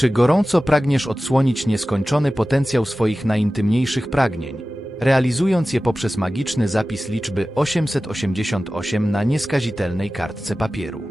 Czy gorąco pragniesz odsłonić nieskończony potencjał swoich najintymniejszych pragnień, realizując je poprzez magiczny zapis liczby 888 na nieskazitelnej kartce papieru?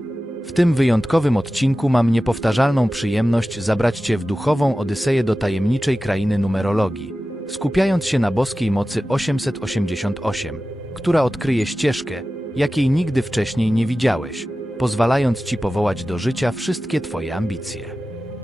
W tym wyjątkowym odcinku mam niepowtarzalną przyjemność zabrać Cię w duchową odyseję do tajemniczej krainy numerologii, skupiając się na boskiej mocy 888, która odkryje ścieżkę, jakiej nigdy wcześniej nie widziałeś, pozwalając Ci powołać do życia wszystkie Twoje ambicje.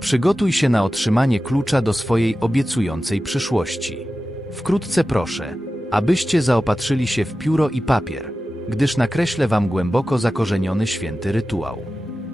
Przygotuj się na otrzymanie klucza do swojej obiecującej przyszłości. Wkrótce proszę, abyście zaopatrzyli się w pióro i papier, gdyż nakreślę Wam głęboko zakorzeniony święty rytuał.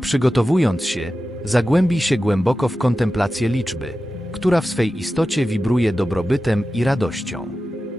Przygotowując się, zagłębij się głęboko w kontemplację liczby, która w swej istocie wibruje dobrobytem i radością.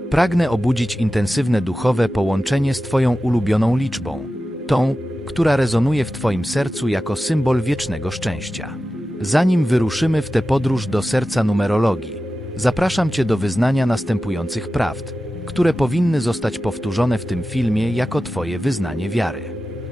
Pragnę obudzić intensywne duchowe połączenie z Twoją ulubioną liczbą, tą, która rezonuje w Twoim sercu jako symbol wiecznego szczęścia. Zanim wyruszymy w tę podróż do serca numerologii, zapraszam Cię do wyznania następujących prawd, które powinny zostać powtórzone w tym filmie jako Twoje wyznanie wiary.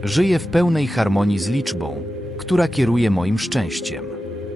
Żyję w pełnej harmonii z liczbą, która kieruje moim szczęściem.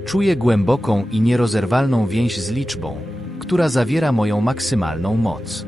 Czuję głęboką i nierozerwalną więź z liczbą, która zawiera moją maksymalną moc.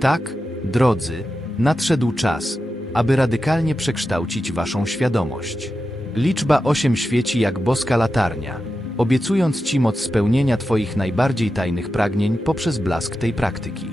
Tak, drodzy, nadszedł czas, aby radykalnie przekształcić Waszą świadomość. Liczba 8 świeci jak boska latarnia, obiecując Ci moc spełnienia Twoich najbardziej tajnych pragnień poprzez blask tej praktyki.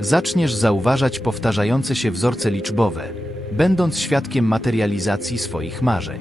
Zaczniesz zauważać powtarzające się wzorce liczbowe, będąc świadkiem materializacji swoich marzeń.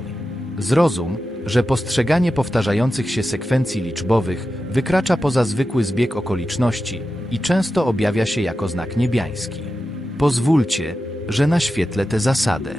Zrozum, że postrzeganie powtarzających się sekwencji liczbowych wykracza poza zwykły zbieg okoliczności i często objawia się jako znak niebiański. Pozwólcie, że naświetlę tę zasadę.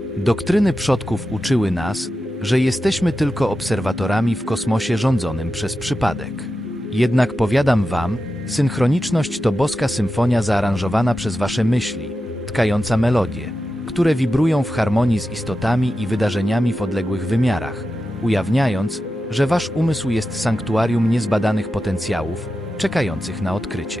Doktryny przodków uczyły nas, że jesteśmy tylko obserwatorami w kosmosie rządzonym przez przypadek. Jednak powiadam wam, synchroniczność to boska symfonia zaaranżowana przez wasze myśli, tkająca melodie, które wibrują w harmonii z istotami i wydarzeniami w odległych wymiarach, ujawniając, że wasz umysł jest sanktuarium niezbadanych potencjałów, czekających na odkrycie.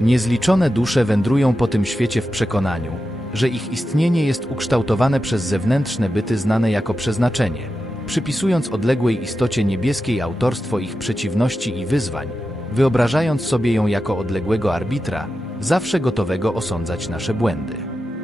Niezliczone dusze wędrują po tym świecie w przekonaniu, że ich istnienie jest ukształtowane przez zewnętrzne byty znane jako przeznaczenie, przypisując odległej istocie niebieskiej autorstwo ich przeciwności i wyzwań, wyobrażając sobie ją jako odległego arbitra, zawsze gotowego osądzać nasze błędy.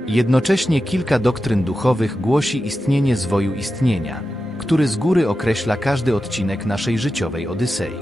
Jednocześnie kilka doktryn duchowych głosi istnienie zwoju istnienia, który z góry określa każdy odcinek naszej życiowej odysei.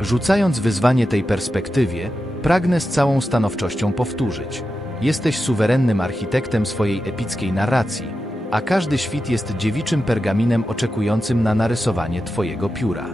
Rzucając wyzwanie tej perspektywie, pragnę z całą stanowczością powtórzyć. Jesteś suwerennym architektem swojej epickiej narracji, a każdy świt jest dziewiczym pergaminem oczekującym na narysowanie Twojego pióra.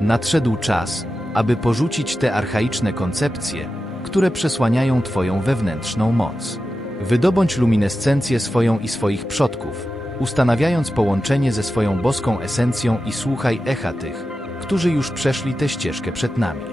Nadszedł czas, aby porzucić te archaiczne koncepcje, które przesłaniają Twoją wewnętrzną moc. Wydobądź luminescencję swoją i swoich przodków, ustanawiając połączenie ze swoją boską esencją i słuchaj echa tych, którzy już przeszli tę ścieżkę przed nami.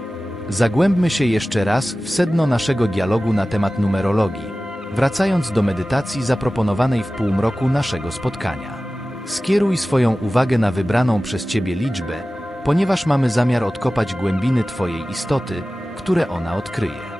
Zagłębmy się jeszcze raz w sedno naszego dialogu na temat numerologii, wracając do medytacji zaproponowanej w półmroku naszego spotkania. Skieruj swoją uwagę na wybraną przez Ciebie liczbę, ponieważ mamy zamiar odkopać głębiny Twojej istoty, które ona odkryje.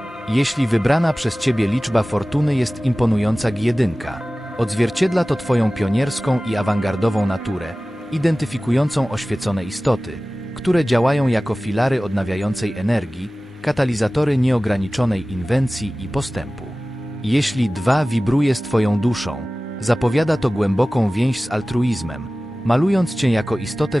Jeśli wybrana przez Ciebie liczba fortuny jest imponująca jedynka, odzwierciedla to Twoją pionierską i awangardową naturę, identyfikującą oświecone istoty, które działają jako filary odnawiającej energii, katalizatory nieograniczonej inwencji i postępu. Jeśli dwa wibruje z Twoją duszą, zapowiada to głęboką więź z altruizmem, malując Cię jako istotę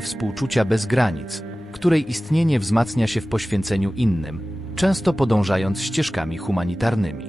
współczucia bez granic, której istnienie wzmacnia się w poświęceniu innym, często podążając ścieżkami humanitarnymi.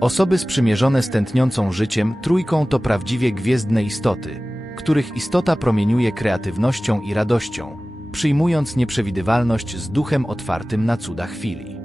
Osoby sprzymierzone z tętniącą życiem trójką to prawdziwie gwiezdne istoty, których istota promieniuje kreatywnością i radością, przyjmując nieprzewidywalność z duchem otwartym na cuda chwili.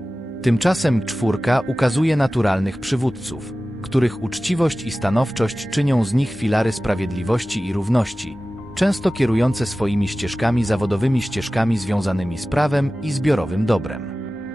Tymczasem czwórka ukazuje naturalnych przywódców, których uczciwość i stanowczość czynią z nich filary sprawiedliwości i równości, często kierujące swoimi ścieżkami zawodowymi ścieżkami związanymi z prawem i zbiorowym dobrem.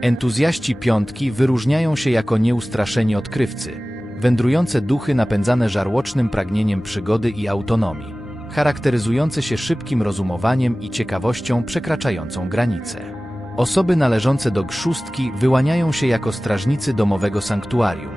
Entuzjaści piątki wyróżniają się jako nieustraszeni odkrywcy, wędrujące duchy napędzane żarłocznym pragnieniem przygody i autonomii, charakteryzujące się szybkim rozumowaniem i ciekawością przekraczającą granice. Osoby należące do grzustki wyłaniają się jako strażnicy domowego sanktuarium,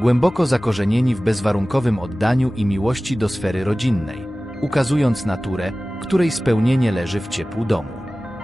głęboko zakorzenieni w bezwarunkowym oddaniu i miłości do sfery rodzinnej, ukazując naturę, której spełnienie leży w ciepłu domu.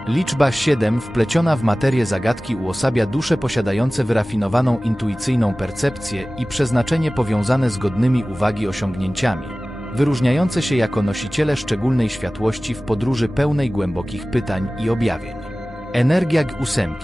Liczba 7 wpleciona w materię zagadki uosabia dusze posiadające wyrafinowaną intuicyjną percepcję i przeznaczenie powiązane z godnymi uwagi osiągnięciami, wyróżniające się jako nosiciele szczególnej światłości w podróży pełnej głębokich pytań i objawień. Energia G8,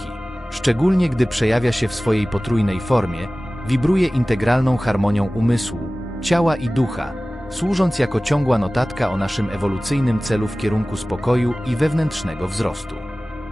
szczególnie gdy przejawia się w swojej potrójnej formie, wibruje integralną harmonią umysłu, ciała i ducha, służąc jako ciągła notatka o naszym ewolucyjnym celu w kierunku spokoju i wewnętrznego wzrostu.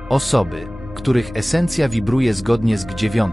Osoby, których esencja wibruje zgodnie z G9,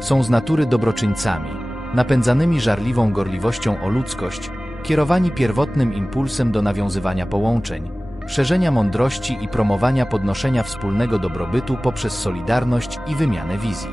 są z natury dobroczyńcami, napędzanymi żarliwą gorliwością o ludzkość, kierowani pierwotnym impulsem do nawiązywania połączeń, szerzenia mądrości i promowania podnoszenia wspólnego dobrobytu poprzez solidarność i wymianę wizji.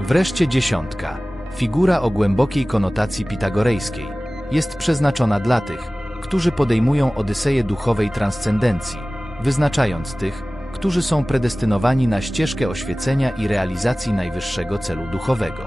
Wreszcie dziesiątka, figura o głębokiej konotacji pitagorejskiej, jest przeznaczona dla tych, którzy podejmują odyseję duchowej transcendencji, wyznaczając tych, którzy są predestynowani na ścieżkę oświecenia i realizacji najwyższego celu duchowego.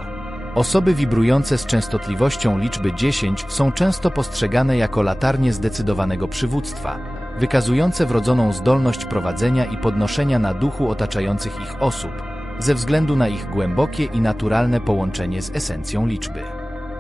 Osoby wibrujące z częstotliwością liczby 10 są często postrzegane jako latarnie zdecydowanego przywództwa, wykazujące wrodzoną zdolność prowadzenia i podnoszenia na duchu otaczających ich osób, ze względu na ich głębokie i naturalne połączenie z esencją liczby.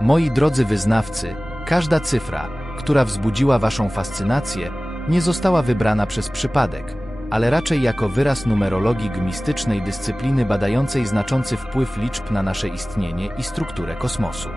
Moi drodzy wyznawcy, każda cyfra, która wzbudziła waszą fascynację, nie została wybrana przez przypadek, ale raczej jako wyraz numerologii gmistycznej dyscypliny badającej znaczący wpływ liczb na nasze istnienie i strukturę kosmosu.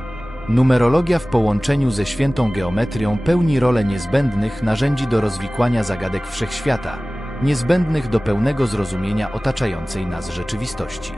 Numerologia w połączeniu ze świętą geometrią pełni rolę niezbędnych narzędzi do rozwikłania zagadek wszechświata, niezbędnych do pełnego zrozumienia otaczającej nas rzeczywistości.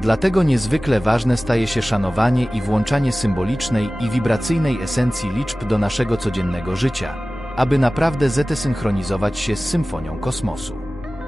Dlatego niezwykle ważne staje się szanowanie i włączanie symbolicznej i wibracyjnej esencji liczb do naszego codziennego życia, aby naprawdę zetesynchronizować się z symfonią kosmosu.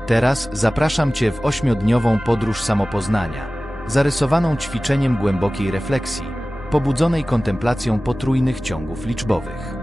Teraz zapraszam Cię w ośmiodniową podróż samopoznania, zarysowaną ćwiczeniem głębokiej refleksji, pobudzonej kontemplacją potrójnych ciągów liczbowych.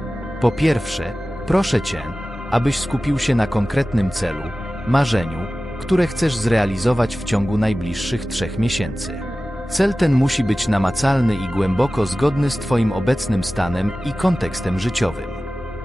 Po pierwsze, proszę Cię, abyś skupił się na konkretnym celu, marzeniu, które chcesz zrealizować w ciągu najbliższych trzech miesięcy. Cel ten musi być namacalny i głęboko zgodny z Twoim obecnym stanem i kontekstem życiowym.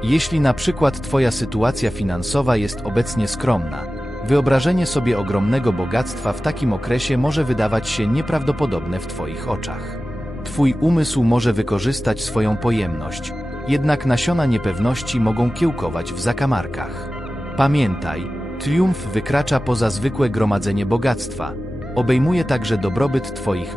Jeśli na przykład Twoja sytuacja finansowa jest obecnie skromna, wyobrażenie sobie ogromnego bogactwa w takim okresie może wydawać się nieprawdopodobne w Twoich oczach. Twój umysł może wykorzystać swoją pojemność, jednak nasiona niepewności mogą kiełkować w zakamarkach. Pamiętaj, triumf wykracza poza zwykłe gromadzenie bogactwa, obejmuje także dobrobyt Twoich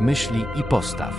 myśli i postaw.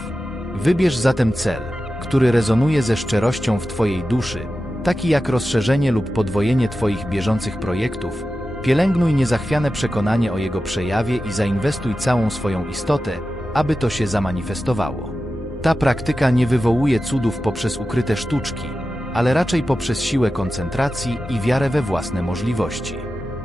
Wybierz zatem cel, który rezonuje ze szczerością w Twojej duszy, taki jak rozszerzenie lub podwojenie Twoich bieżących projektów, pielęgnuj niezachwiane przekonanie o jego przejawie i zainwestuj całą swoją istotę, aby to się zamanifestowało. Ta praktyka nie wywołuje cudów poprzez ukryte sztuczki, ale raczej poprzez siłę koncentracji i wiarę we własne możliwości.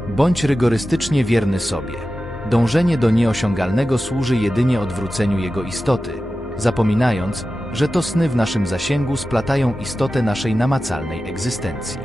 Bądź rygorystycznie wierny sobie. Dążenie do nieosiągalnego służy jedynie odwróceniu jego istoty, zapominając, że to sny w naszym zasięgu splatają istotę naszej namacalnej egzystencji.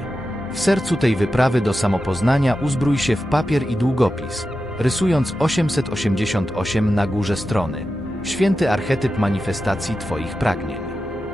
W sercu tej wyprawy do samopoznania uzbrój się w papier i długopis, rysując 888 na górze strony, święty archetyp manifestacji Twoich pragnień.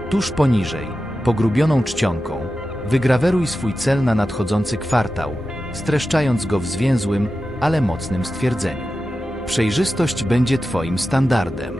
Tuż poniżej, pogrubioną czcionką, wygraweruj swój cel na nadchodzący kwartał, streszczając go w zwięzłym, ale mocnym stwierdzeniu. Przejrzystość będzie Twoim standardem.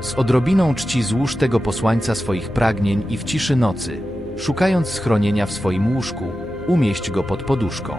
Z odrobiną czci złóż tego posłańca swoich pragnień i w ciszy nocy, szukając schronienia w swoim łóżku, umieść go pod poduszką.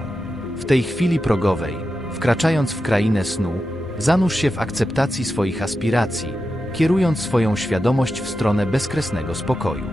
W tej chwili progowej, wkraczając w krainę snu, zanurz się w akceptacji swoich aspiracji, kierując swoją świadomość w stronę bezkresnego spokoju.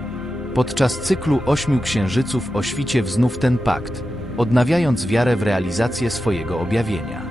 Podczas cyklu ośmiu księżyców oświcie wznów ten pakt, odnawiając wiarę w realizację swojego objawienia.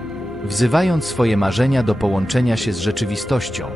Wzywając swoje marzenia do połączenia się z rzeczywistością,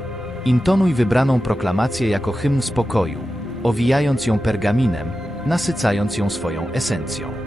intonuj wybraną proklamację jako hymn spokoju, owijając ją pergaminem, nasycając ją swoją esencją.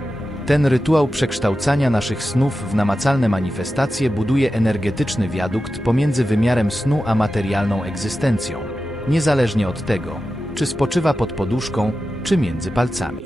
Ten rytuał przekształcania naszych snów w namacalne manifestacje buduje energetyczny wiadukt pomiędzy wymiarem snu a materialną egzystencją, niezależnie od tego, czy spoczywa pod poduszką, czy między palcami.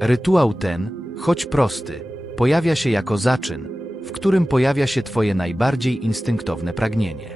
Rytuał ten, choć prosty, pojawia się jako zaczyn, w którym pojawia się Twoje najbardziej instynktowne pragnienie.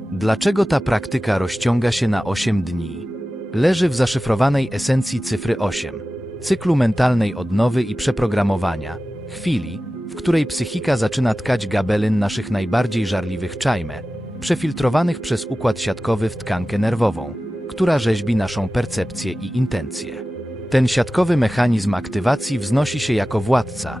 Dlaczego ta praktyka rozciąga się na 8 dni? Leży w zaszyfrowanej esencji cyfry 8, cyklu mentalnej odnowy i przeprogramowania, chwili, w której psychika zaczyna tkać gabelyn naszych najbardziej żarliwych czajme, przefiltrowanych przez układ siatkowy w tkankę nerwową, która rzeźbi naszą percepcję i intencje. Ten siatkowy mechanizm aktywacji wznosi się jako władca,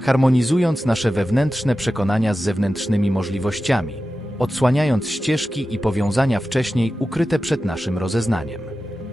harmonizując nasze wewnętrzne przekonania z zewnętrznymi możliwościami, odsłaniając ścieżki i powiązania wcześniej ukryte przed naszym rozeznaniem.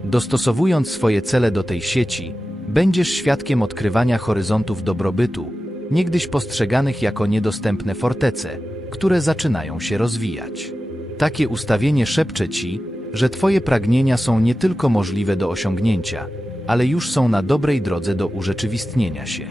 Dostosowując swoje cele do tej sieci, będziesz świadkiem odkrywania horyzontów dobrobytu, niegdyś postrzeganych jako niedostępne fortece, które zaczynają się rozwijać. Takie ustawienie szepcze ci, że Twoje pragnienia są nie tylko możliwe do osiągnięcia, ale już są na dobrej drodze do urzeczywistnienia się.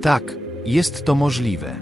Tak, jest to możliwe.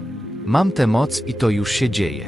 Mam tę moc i to już się dzieje.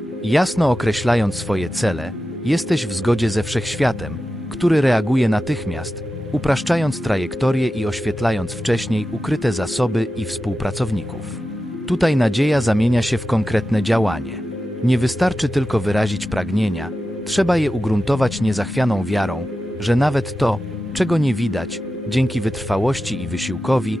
Jasno określając swoje cele, jesteś w zgodzie ze wszechświatem, który reaguje natychmiast, upraszczając trajektorię i oświetlając wcześniej ukryte zasoby i współpracowników. Tutaj nadzieja zamienia się w konkretne działanie. Nie wystarczy tylko wyrazić pragnienia, trzeba je ugruntować niezachwianą wiarą, że nawet to, czego nie widać, dzięki wytrwałości i wysiłkowi,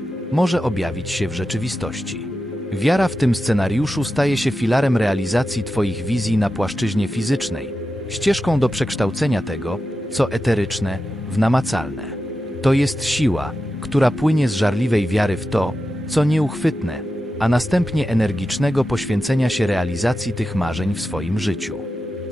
może objawić się w rzeczywistości. Wiara w tym scenariuszu staje się filarem realizacji Twoich wizji na płaszczyźnie fizycznej, ścieżką do przekształcenia tego, co eteryczne, w namacalne. To jest siła, która płynie z żarliwej wiary w to, co nieuchwytne, a następnie energicznego poświęcenia się realizacji tych marzeń w swoim życiu.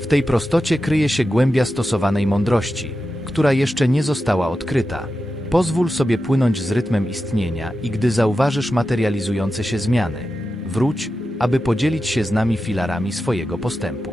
W tej prostocie kryje się głębia stosowanej mądrości, która jeszcze nie została odkryta. Pozwól sobie płynąć z rytmem istnienia i gdy zauważysz materializujące się zmiany, wróć, aby podzielić się z nami filarami swojego postępu.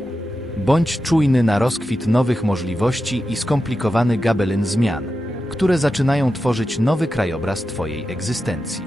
Bądź czujny na rozkwit nowych możliwości i skomplikowany gabelyn zmian, które zaczynają tworzyć nowy krajobraz Twojej egzystencji.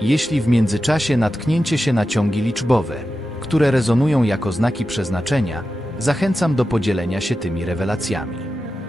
Jeśli w międzyczasie natknięcie się na ciągi liczbowe, które rezonują jako znaki przeznaczenia, zachęcam do podzielenia się tymi rewelacjami.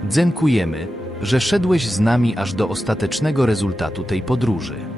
Dziękujemy, że szedłeś z nami aż do ostatecznego rezultatu tej podróży.